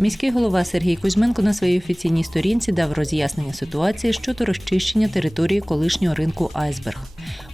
Міський голова Сергій Кузьменко на своїй офіційній сторінці дав роз'яснення ситуації щодо розчищення території колишнього ринку Айсберг.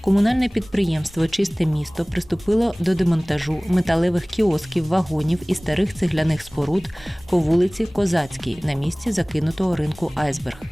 Комунальне підприємство Чисте місто приступило до демонтажу металевих кіосків, вагонів і старих цегляних споруд по вулиці Козацькій на місці закинутого ринку Айсберг.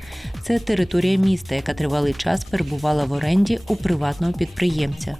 Це територія міста, яка тривалий час перебувала в оренді у приватного підприємця.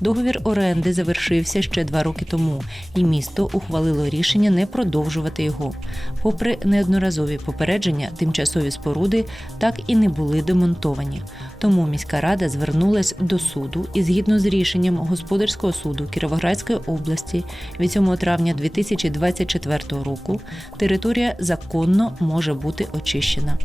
Договір оренди завершився ще два роки тому, і місто ухвалило рішення не продовжувати його. Попри неодноразові попередження, тимчасові споруди так і не були демонтовані. Тому міська рада звернулась до суду і згідно з рішенням господарського суду Кіровоградської області від 7 травня 2024 року територія законно може бути очищена.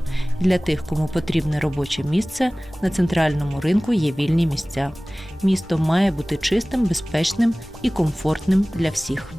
Для тих, кому потрібне робоче місце, на центральному ринку є вільні місця. Місто має бути чистим, безпечним і комфортним для всіх.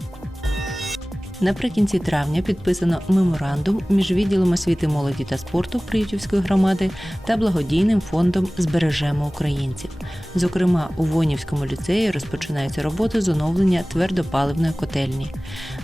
Наприкінці травня підписано меморандум між відділом освіти молоді та спорту Приютівської громади та благодійним фондом Збережемо українців. Зокрема, у Вонівському ліцеї розпочинаються роботи з оновлення твердопаливної котельні.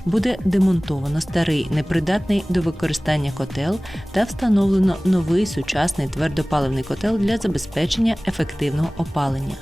Буде демонтовано старий непридатний до використання котел та встановлено новий сучасний твердопаливний котел для забезпечення ефективного опалення.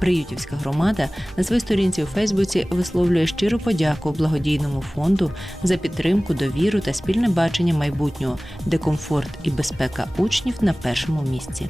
Приютівська громада на своїй сторінці у Фейсбуці висловлює щиру подяку благодійному фонду за підтримку, довіру та спільне бачення майбутнього, де комфорт і безпека учнів на першому місці.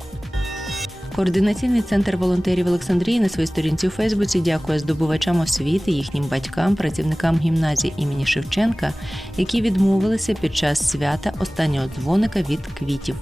Координаційний центр волонтерів Олександрії на своїй сторінці у Фейсбуці дякує здобувачам освіти, їхнім батькам, працівникам гімназії імені Шевченка, які відмовилися під час свята останнього дзвоника від квітів.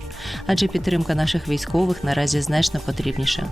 Адже підтримка наших військових наразі значно потрібніша.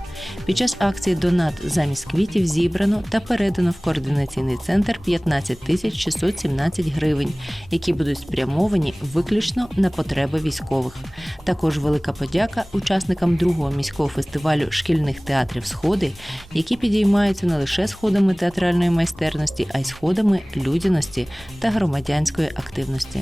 Під час акції Донат замість квітів зібрано та передано в координаційний центр 15 тисяч 617 гривень, які будуть спрямовані виключно на потреби військових. Також велика подяка учасникам другого міського фестивалю шкільних театрів Сходи, які підіймаються не лише сходами театральної майстерності, а й сходами людяності та громадянської активності.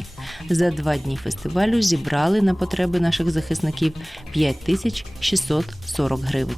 За два дні фестивалю зібрали на потреби наших захисників 5640 гривень.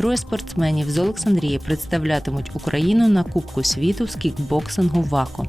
Троє спортсменів з Олександрії представлятимуть Україну на Кубку світу з кікбоксингу ВАКО.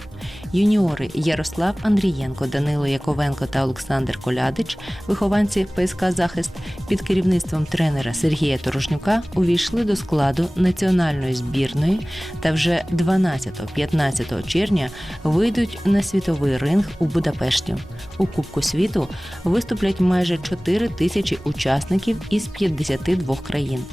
Юніори Ярослав Андрієнко, Данило Яковенко та Олександр Колядич, вихованці ПСК Захист під керівництвом тренера Сергія Торожнюка, увійшли до складу національної збірної та вже 12-15 червня вийдуть на світовий ринг у Будапешті. У Кубку світу виступлять майже 4 тисячі учасників із 52 країн.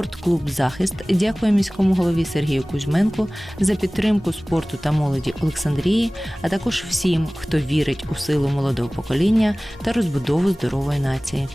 Спортклуб Захист дякує міському голові Сергію Кузьменку за підтримку спорту та молоді Олександрії, а також всім, хто вірить у силу молодого покоління та розбудову здорової нації.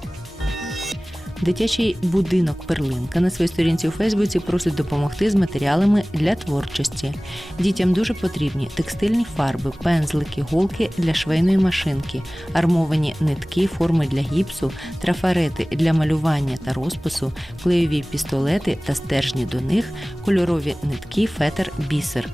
Дитячий будинок Перлинка на своїй сторінці у Фейсбуці просить допомогти з матеріалами для творчості. Дітям дуже потрібні текстильні фарби, пензлики, голки для швейної машинки, армовані нитки, форми для гіпсу, трафарети для малювання та розпису, клеєві пістолети та стержні до них, кольорові нитки, фетр, бісер.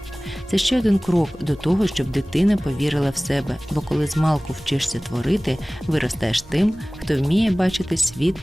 Це ще один крок до того, щоб дитина повірила в себе, бо коли змалку вчишся творити, виростаєш тим, хто вміє бачити світ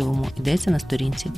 по-особливому. Йдеться на сторінці.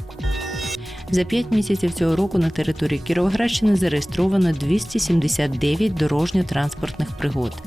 За п'ять місяців цього року на території Кіровоградщини зареєстровано 279 дорожньо-транспортних пригод.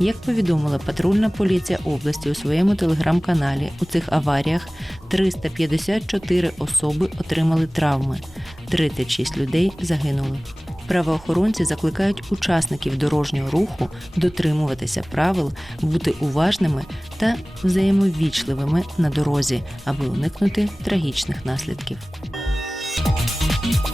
Як повідомила патрульна поліція області у своєму телеграм-каналі, у цих аваріях 354 особи отримали травми, 36 людей загинули. Правоохоронці закликають учасників дорожнього руху дотримуватися правил, бути уважними та взаємовічливими на дорозі, аби уникнути трагічних наслідків.